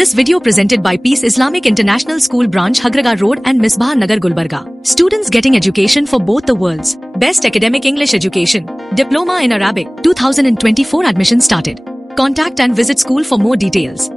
This video presented by Peace Islamic International School Branch Hagarga Road and Misbah Nagar Gulbarga. Students getting education for both the worlds. Best Academic English Education. Diploma in Arabic. 2024 admission started. Contact and visit school for more details.